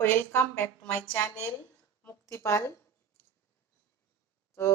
Welcome back to my channel Muktipal তো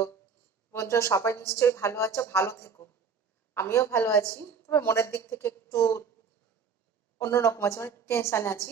বন্ধুরা, সবাই নিশ্চয়ই ভালো আছো? ভালো থেকো। আমিও ভালো আছি। তবে মনের দিক থেকে একটু অন্যরকম আছে মানে টেনশানে আছি।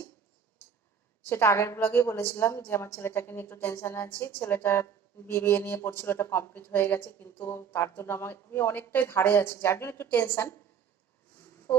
সেটা আগের ব্লগেই বলেছিলাম যে, আমার ছেলেটাকে নিয়ে একটু টেনশানে আছি। ছেলেটা বিবিএ নিয়ে পড়ছিল, ওটা কমপ্লিট হয়ে গেছে, কিন্তু তার জন্য আমার, আমি অনেকটাই ধারে আছি, যার জন্য একটু টেনশান তো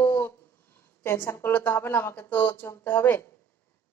টেনশান করলে তো হবে না, আমাকে তো চলতে হবে।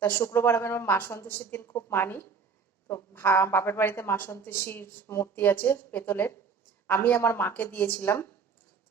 তা শুক্রবার আমি আমার মা সন্তোষীর দিন খুব মানি। তো বাপের বাড়িতে মা সন্তোষীর মূর্তি আছে পেতলের। আমি আমার মাকে দিয়েছিলাম।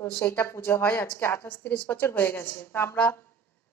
তো সেইটা পুজো হয়। আজকে আঠাশ তিরিশ বছর হয়ে গেছে। তা আমরা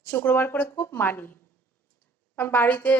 শুক্রবার করে খুব মানি। বাড়িতে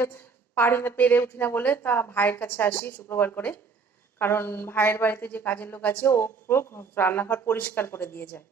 পারি না, পেরে উঠি না বলে তা ভাইয়ের কাছে আসি শুক্রবার করে। কারণ ভাইয়ের বাড়িতে যে কাজের লোক আছে, ও পুরো রান্নাঘর পরিষ্কার করে দিয়ে যায়।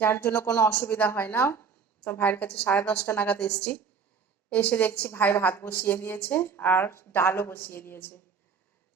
যার জন্য কোনো অসুবিধা হয় না। তো ভাইয়ের কাছে সাড়ে দশটা নাগাদ এসছি। এসে দেখছি ভাই ভাত বসিয়ে দিয়েছে আর ডালও বসিয়ে দিয়েছে।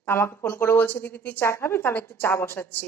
আমাকে ফোন করে বলছে, দিদি, তুই চা খাবি? তাহলে একটু চা বসাচ্ছি।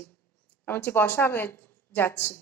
আমি বলছি, বসা, আমি যাচ্ছি।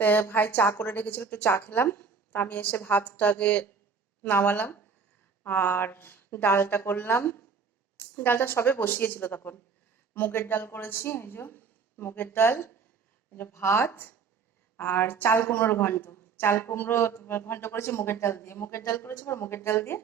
তো ভাই চা করে রেখেছিল, একটু চা খেলাম। তা আমি এসে ভাতটাকে নামালাম আর ডালটা করলাম। ডালটা সবে বসিয়েছিল তখন। মুগের ডাল করেছি, এই যে মুগের ডাল ভাত আর চাল কুমড়োর ঘন্ট। চাল কুমড়ো ঘন্ট করেছি, মুগের ডাল দিয়ে। মুগের ডাল করেছি আর মুগের ডাল দিয়ে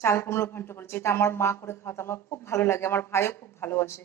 চাল কুমড়ো ঘন্ট করেছি। এটা আমার মা করে খাওয়াতে, আমার খুব ভালো লাগে, আমার ভাইও খুব ভালোবাসে।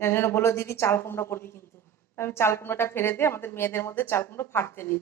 যার জন্য বলল, দিদি, চাল কুমড়ো করবি কিন্তু। আমি চাল কুমড়োটা ফেলে দিয়ে আমাদের মেয়েদের মধ্যে চাল কুমড়ো ফাটতে নিই।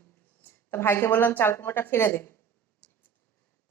তো ভাইকে বললাম, চাল কুমড়োটা ফেলে দে।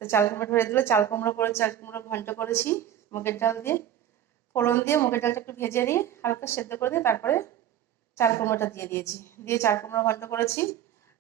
তো চাল কুমড়ো ফেলে দিলে, চাল কুমড়ো করে, চাল কুমড়ো ঘন্ট করেছি মুগের ডাল দিয়ে। ফোড়ন দিয়ে মুগের ডালটা একটু ভেজে নিয়ে হালকা সেদ্ধ করে দিয়ে তারপরে চাল কুমড়োটা দিয়ে দিয়েছি। দিয়ে চাল কুমড়ো ঘন্ট করেছি।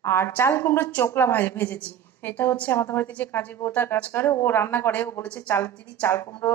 আর চাল কুমড়োর চোকলা ভাজে, ভেজেছি। এটা হচ্ছে আমাদের বাড়িতে যে কাজের বউটা কাজ করে, ও রান্না করে, ও বলেছে চাল দিদি চাল কুমড়ো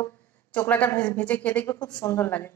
চোকলাটা ভেজে খেয়ে দেখবে খুব সুন্দর লাগে।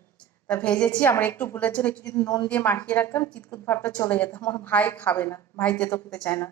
তা ভেজেছি, আমার একটু ভুলের জন্য একটু যদি নুন দিয়ে মাখিয়ে রাখতাম চিৎকুট ভাবটা চলে যেত। আমার ভাই খাবে না, ভাই তেতো খেতে চায় না।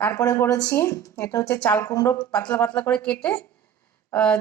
তারপরে করেছি এটা হচ্ছে চাল কুমড়ো পাতলা পাতলা করে কেটে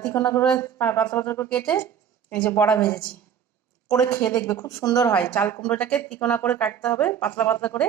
তিকোনা করে পাতলা পাতলা করে কেটে, এই যে বড়া ভেজেছি। করে খেয়ে দেখবে, খুব সুন্দর হয়। চাল কুমড়োটাকে তিকোনা করে কাটতে হবে, পাতলা পাতলা করে।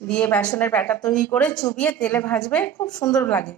দিয়ে বেসনের ব্যাটার তৈরি করে চুবিয়ে তেলে ভাজবে, খুব সুন্দর লাগে।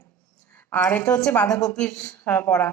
আর এটা হচ্ছে বাঁধাকপির বড়া।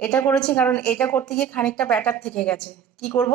এটা করেছি কারণ এটা করতে গিয়ে খানিকটা ব্যাটার থেকে গেছে। কি করব?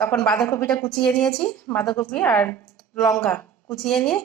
তখন বাঁধাকপিটা কুচিয়ে নিয়েছি, বাঁধাকপি আর লঙ্কা কুচিয়ে নিয়ে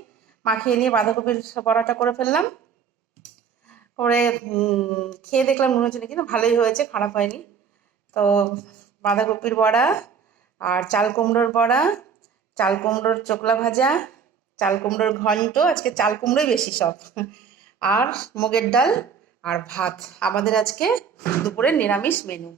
মাখিয়ে নিয়ে বাঁধাকপির বড়াটা করে ফেললাম। করে খেয়ে দেখলাম মনে হচ্ছে কিন্তু ভালোই হয়েছে, খারাপ হয়নি। তো বাঁধাকপির বড়া আর চাল কুমড়োর বড়া, চাল কুমড়োর চোকলা ভাজা চাল কুমড়োর ঘন্ট, আজকে চাল কুমড়োই বেশি সব আর মুগের ডাল আর ভাত। আমাদের আজকে দুপুরের নিরামিষ মেনু